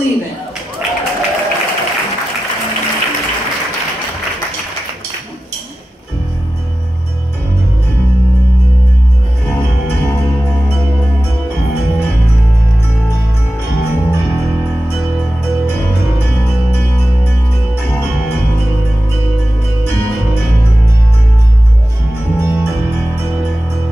believe it.